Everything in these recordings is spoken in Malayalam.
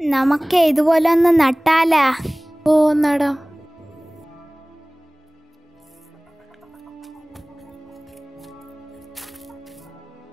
നമുക്ക് ഇതുപോലെ ഒന്ന് നട്ടാലാ. ഓ നടാം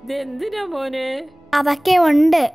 ഇതെന്തിനാ മോനെ? അതൊക്കെ ഉണ്ട്.